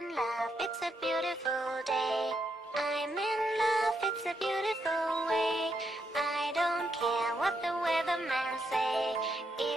in love, it's a beautiful day. I'm in love, it's a beautiful way. I don't care what the weatherman say.